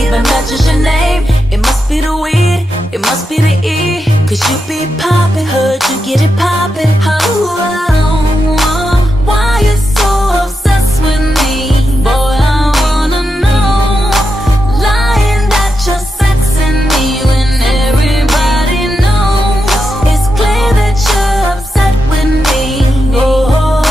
even mentions your name. It must be the weed, it must be the E. Cause you be poppin', heard you get it poppin'